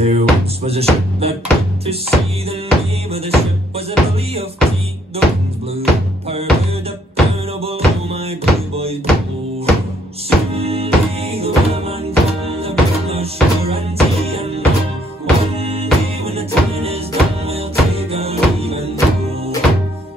There once was a ship that put to sea, the name of the ship was a Billy of Tea. The winds blew I heard up below my blue boys blow. Soon may the Wellerman come to bring us sugar and tea and rum. One day when the time is done, we'll take our leave and go.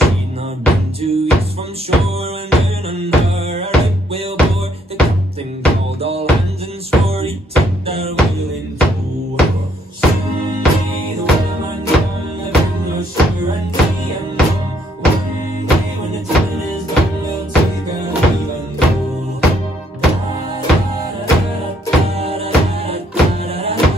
She'd not been two weeks from shore when down under a right whale bore. The captain called all hands and swore he'd take that whale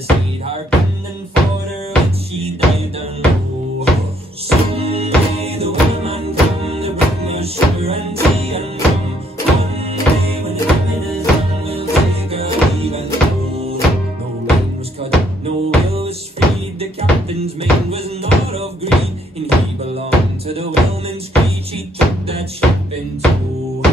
the seed, and fought her, but she dived down low. Soon may the Wellerman come to bring us sugar and tea and rum. One day when the time is done, we'll take our leave and go. No line was cut, no whale was freed. The captain's mane was not of green, and he belonged to the whaleman's creed. She took that ship in tow.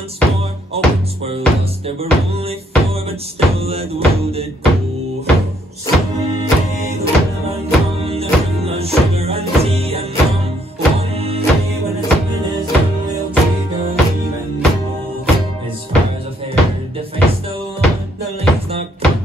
Once more. All boats were lost, there were only four, but still that will did go.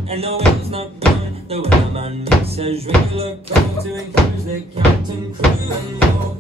And the wheel's not gone. The Wellerman makes his regular call to encourage the captain, crew and all.